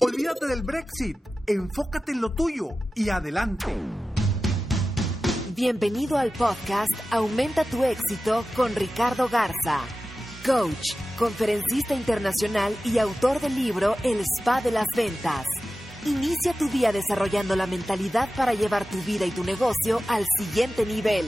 Olvídate del Brexit, enfócate en lo tuyo y adelante. Bienvenido al podcast Aumenta tu éxito con Ricardo Garza, coach, conferencista internacional y autor del libro El Spa de las Ventas. Inicia tu día desarrollando la mentalidad para llevar tu vida y tu negocio al siguiente nivel.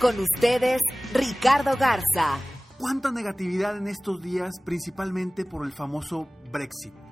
Con ustedes, Ricardo Garza. ¿Cuánta negatividad en estos días, principalmente por el famoso Brexit?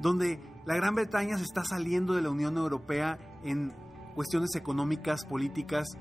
Donde la Gran Bretaña se está saliendo de la Unión Europea en cuestiones económicas, políticas,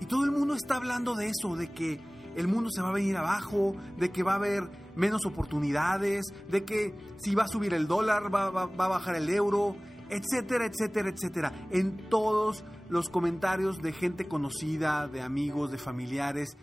y todo el mundo está hablando de eso, de que el mundo se va a venir abajo, de que va a haber menos oportunidades, de que si va a subir el dólar va, a bajar el euro, etcétera, etcétera, etcétera. En todos los comentarios de gente conocida, de amigos, de familiares,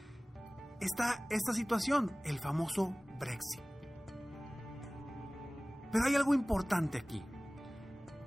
está esta situación, el famoso Brexit. Pero hay algo importante aquí.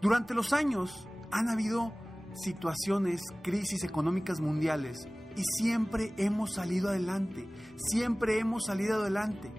Durante los años han habido situaciones, crisis económicas mundiales y siempre hemos salido adelante, siempre hemos salido adelante.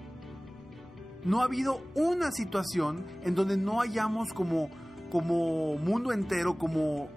No ha habido una situación en donde no hayamos como, como mundo entero, como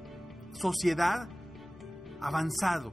sociedad, avanzado.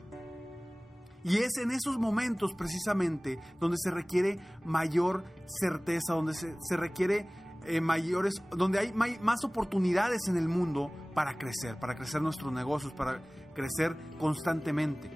Y es en esos momentos precisamente donde se requiere mayor certeza, donde se, se requiere eh, mayores, donde hay más oportunidades en el mundo para crecer, para crecer nuestros negocios, para crecer constantemente.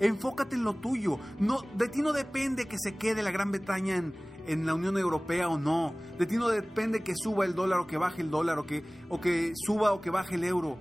Enfócate en lo tuyo. No, de ti no depende que se quede la Gran Bretaña en, en la Unión Europea o no. De ti no depende que suba el dólar o que baje el dólar o que, o que suba o que baje el euro.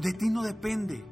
De ti no depende.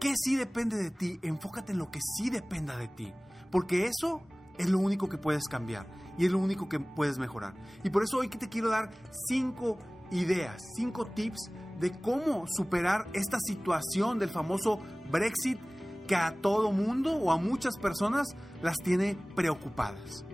¿Qué sí depende de ti? Enfócate en lo que sí dependa de ti. Porque eso es lo único que puedes cambiar y es lo único que puedes mejorar. Y por eso hoy te quiero dar cinco ideas, cinco tips de cómo superar esta situación del famoso Brexit que a todo mundo o a muchas personas las tiene preocupadas.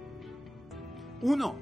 Uno,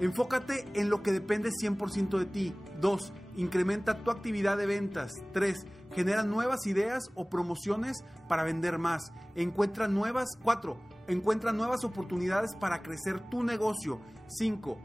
Enfócate en lo que depende 100% de ti. 2. Incrementa tu actividad de ventas. 3. Genera nuevas ideas o promociones para vender más. Encuentra nuevas. 4. Encuentra nuevas oportunidades para crecer tu negocio. 5.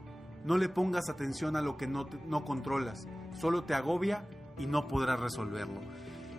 No le pongas atención a lo que no, no controlas. Solo te agobia y no podrás resolverlo.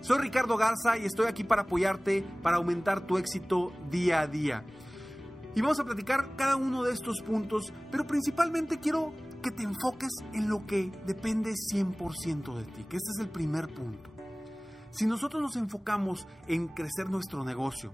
Soy Ricardo Garza y estoy aquí para apoyarte, para aumentar tu éxito día a día. Y vamos a platicar cada uno de estos puntos, pero principalmente quiero que te enfoques en lo que depende 100% de ti, que este es el primer punto. Si nosotros nos enfocamos en crecer nuestro negocio,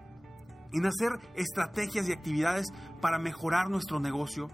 en hacer estrategias y actividades para mejorar nuestro negocio,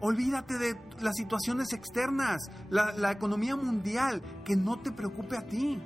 olvídate de las situaciones externas, la, economía mundial, que no te preocupe a ti.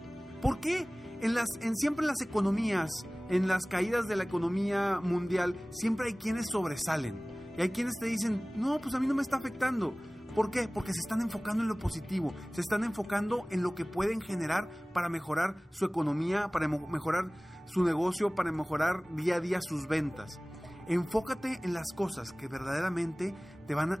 ¿Por qué? En, las, en las economías, en las caídas de la economía mundial, siempre hay quienes sobresalen. Y hay quienes te dicen, no, pues a mí no me está afectando. ¿Por qué? Porque se están enfocando en lo positivo, se están enfocando en lo que pueden generar para mejorar su economía, para mejorar su negocio, para mejorar día a día sus ventas. Enfócate en las cosas que verdaderamente te van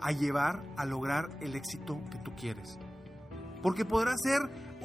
a, llevar a lograr el éxito que tú quieres. Porque podrá ser,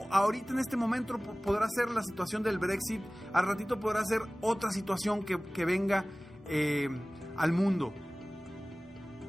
ahorita en este momento podrá ser la situación del Brexit, al ratito podrá ser otra situación que, venga eh, al mundo.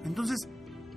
Entonces,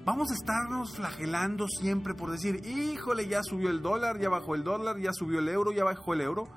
vamos a estarnos flagelando siempre por decir, híjole, ya subió el dólar, ya bajó el dólar, ya subió el euro, ya bajó el euro.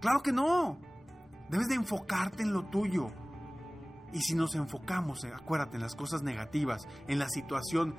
Claro que no. Debes de enfocarte en lo tuyo. Y si nos enfocamos, eh, acuérdate, en las cosas negativas, en la situación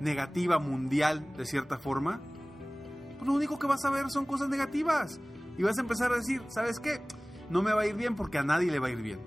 negativa mundial, de cierta forma, pues lo único que vas a ver son cosas negativas. Y vas a empezar a decir, ¿sabes qué? No me va a ir bien porque a nadie le va a ir bien.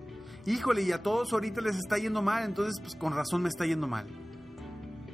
Híjole, y a todos ahorita les está yendo mal, entonces pues con razón me está yendo mal.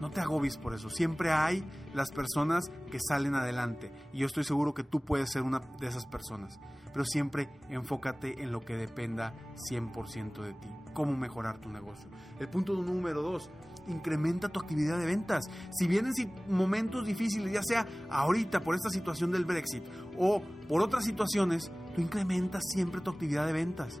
No te agobies por eso. Siempre hay las personas que salen adelante. Y yo estoy seguro que tú puedes ser una de esas personas. Pero siempre enfócate en lo que dependa 100% de ti. Cómo mejorar tu negocio. El punto número dos, incrementa tu actividad de ventas. Si vienen momentos difíciles, ya sea ahorita por esta situación del Brexit o por otras situaciones, tú incrementas siempre tu actividad de ventas.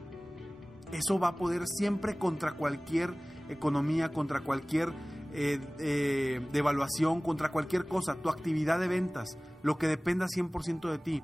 Eso va a poder siempre contra cualquier economía, contra cualquier eh, eh, de evaluación, contra cualquier cosa, tu actividad de ventas, lo que dependa 100% de ti.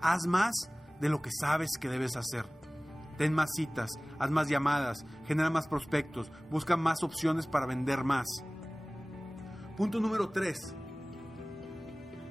Haz más de lo que sabes que debes hacer. Ten más citas, haz más llamadas, genera más prospectos, busca más opciones para vender más. Punto número 3.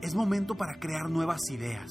Es momento para crear nuevas ideas.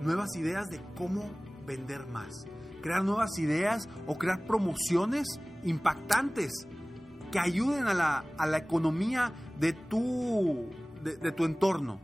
Nuevas ideas de cómo vender más. Crear nuevas ideas o crear promociones impactantes que ayuden a la, a la economía de tu, de, tu entorno.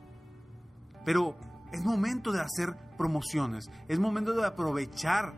Pero es momento de hacer promociones, es momento de aprovechar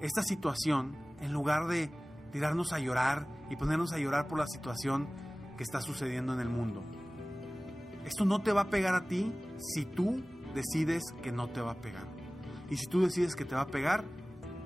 esta situación en lugar de tirarnos a llorar y ponernos a llorar por la situación que está sucediendo en el mundo. Esto no te va a pegar a ti si tú decides que no te va a pegar. Y si tú decides que te va a pegar,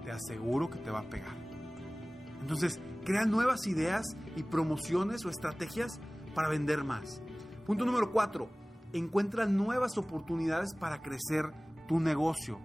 te aseguro que te va a pegar. Entonces, crea nuevas ideas y promociones o estrategias para vender más. Punto número cuatro, encuentra nuevas oportunidades para crecer tu negocio.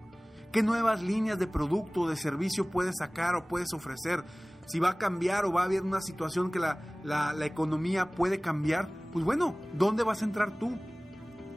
¿Qué nuevas líneas de producto o de servicio puedes sacar o puedes ofrecer? Si va a cambiar o va a haber una situación que la, la economía puede cambiar, pues bueno, ¿dónde vas a entrar tú?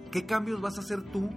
¿Qué cambios vas a hacer tú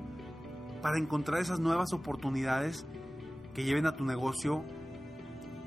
para encontrar esas nuevas oportunidades que lleven a tu negocio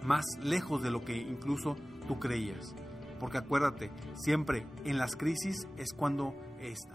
más lejos de lo que incluso tú creías. Porque acuérdate, siempre en las crisis es cuando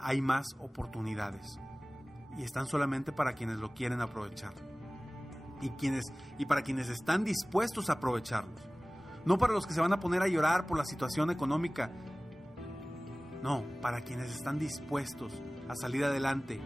hay más oportunidades. Y están solamente para quienes lo quieren aprovechar. Y, quienes, y para quienes están dispuestos a aprovecharlos. No para los que se van a poner a llorar por la situación económica. No, para quienes están dispuestos a salir adelante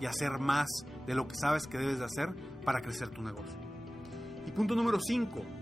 y hacer más de lo que sabes que debes de hacer para crecer tu negocio. Y punto número 5.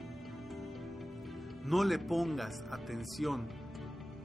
No le pongas atención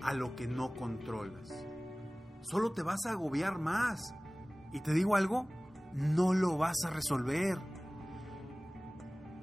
a lo que no controlas. Solo te vas a agobiar más. Y te digo algo, no lo vas a resolver.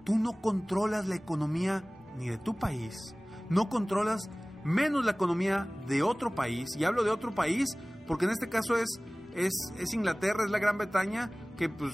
Tú no controlas la economía ni de tu país. No controlas menos la economía de otro país. Y hablo de otro país porque en este caso es, es, es Inglaterra, es la Gran Bretaña, que pues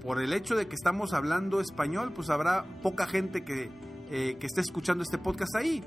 por el hecho de que estamos hablando español, pues habrá poca gente que, eh, que esté escuchando este podcast ahí.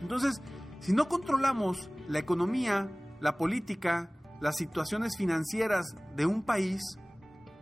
Entonces, si no controlamos la economía, la política, las situaciones financieras de un país,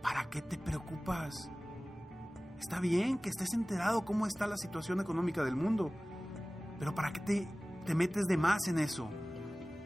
¿para qué te preocupas? Está bien que estés enterado cómo está la situación económica del mundo, pero ¿para qué te, te metes de más en eso?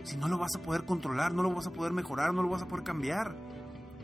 Si no lo vas a poder controlar, no lo vas a poder mejorar, no lo vas a poder cambiar.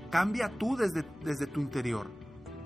Cambia tú desde, desde tu interior.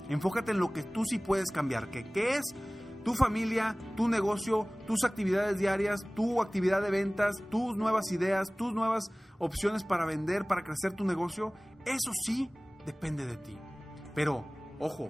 Enfócate en lo que tú sí puedes cambiar. ¿Qué, ¿Qué es tu familia, tu negocio, tus actividades diarias, tu actividad de ventas, tus nuevas ideas, tus nuevas opciones para vender, para crecer tu negocio? Eso sí depende de ti. Pero, ojo,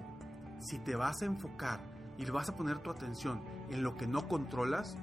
si te vas a enfocar y vas a poner tu atención en lo que no controlas,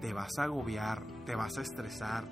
te vas a agobiar, te vas a estresar.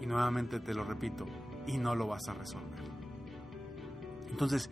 Y nuevamente te lo repito, y no lo vas a resolver. Entonces,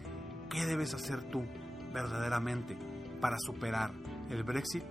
¿qué debes hacer tú verdaderamente para superar el Brexit?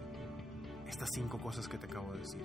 Estas cinco cosas que te acabo de decir.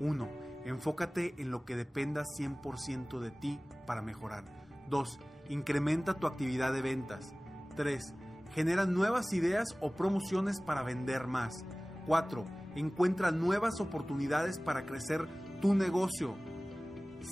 Uno, enfócate en lo que dependa 100% de ti para mejorar. Dos, incrementa tu actividad de ventas. Tres, genera nuevas ideas o promociones para vender más. Cuatro, encuentra nuevas oportunidades para crecer tu negocio.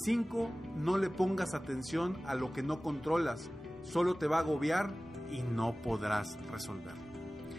5. No le pongas atención a lo que no controlas. Solo te va a agobiar y no podrás resolver.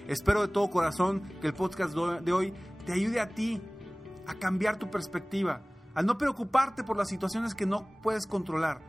Espero de todo corazón que el podcast de hoy te ayude a ti a cambiar tu perspectiva, a no preocuparte por las situaciones que no puedes controlar,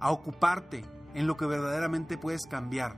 a ocuparte en lo que verdaderamente puedes cambiar,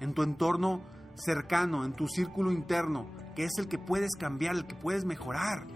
en tu entorno cercano, en tu círculo interno, que es el que puedes cambiar, el que puedes mejorar.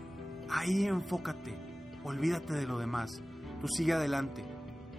Ahí enfócate, olvídate de lo demás. Tú sigue adelante.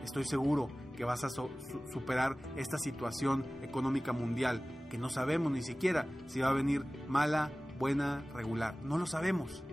Estoy seguro que vas a superar esta situación económica mundial que no sabemos ni siquiera si va a venir mala, buena, regular. No lo sabemos.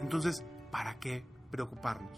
Entonces, ¿para qué preocuparnos?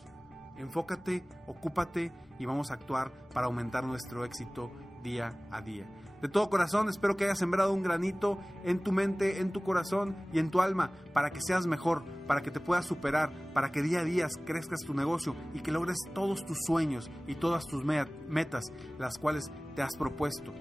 Enfócate, ocúpate y vamos a actuar para aumentar nuestro éxito día a día. De todo corazón, espero que hayas sembrado un granito en tu mente, en tu corazón y en tu alma para que seas mejor, para que te puedas superar, para que día a día crezcas tu negocio y que logres todos tus sueños y todas tus metas, las cuales te has propuesto.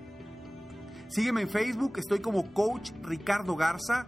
Sígueme en Facebook, estoy como Coach Ricardo Garza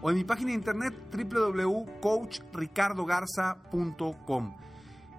o en mi página de internet www.coachricardogarza.com.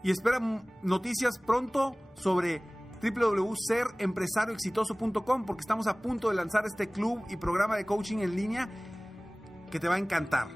Y espera noticias pronto sobre www.serempresarioexitoso.com porque estamos a punto de lanzar este club y programa de coaching en línea que te va a encantar.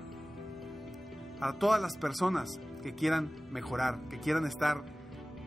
Para todas las personas que quieran mejorar, que quieran estar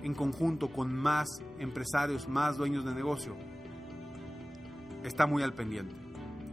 en conjunto con más empresarios, más dueños de negocio, está muy al pendiente.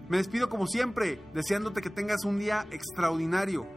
Me despido como siempre, deseándote que tengas un día extraordinario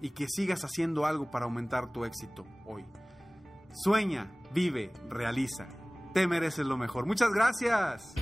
y que sigas haciendo algo para aumentar tu éxito hoy. Sueña, vive, realiza. Te mereces lo mejor. Muchas gracias.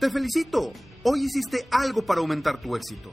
Te felicito. Hoy hiciste algo para aumentar tu éxito.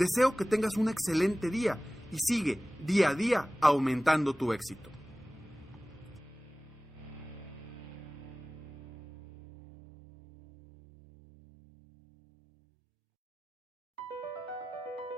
Deseo que tengas un excelente día y sigue día a día aumentando tu éxito.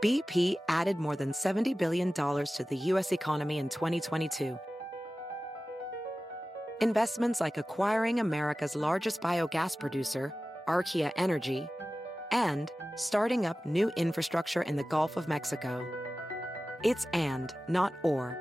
BP added more than $70 billion to the U.S. economy in 2022. Investments like acquiring America's largest biogas producer, Archaea Energy, and starting up new infrastructure in the Gulf of Mexico. It's and, not or.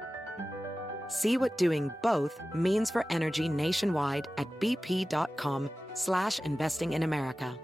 See what doing both means for energy nationwide at bp.com slash investing in America.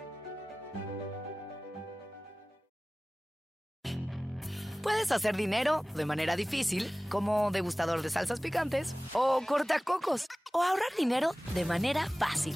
Puedes hacer dinero de manera difícil, como degustador de salsas picantes, o cortacocos, o ahorrar dinero de manera fácil